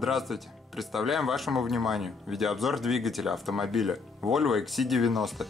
Здравствуйте! Представляем вашему вниманию видеообзор двигателя автомобиля Volvo XC90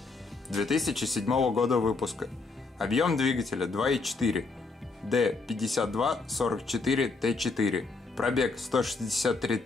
2007 года выпуска. Объем двигателя 2.4 D5244T4. Пробег 163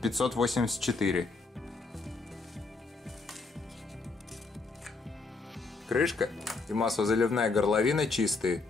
584. Крышка и маслозаливная горловина чистые.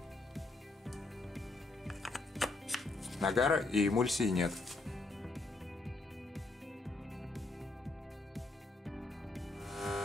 Нагара и эмульсии нет.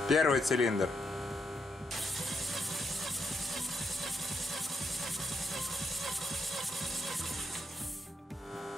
Первый цилиндр.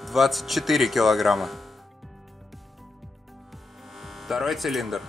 Двадцать четыре килограмма. Второй цилиндр.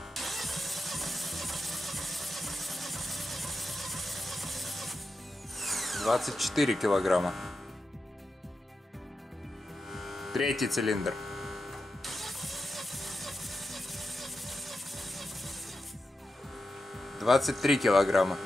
Двадцать четыре килограмма. Третий цилиндр. 23 килограмма.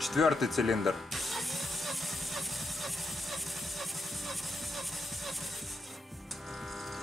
Четвертый цилиндр.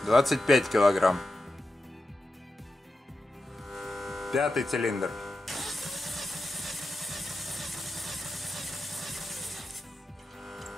Двадцать пять килограмм. Пятый цилиндр.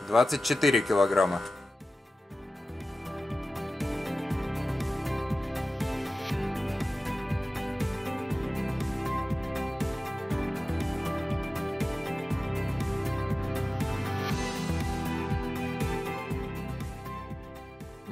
Двадцать четыре килограмма.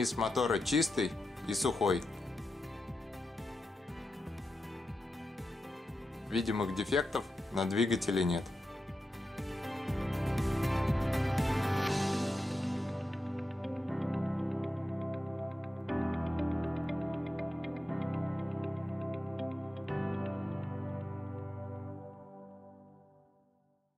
Низ мотора чистый и сухой. Видимых дефектов на двигателе нет.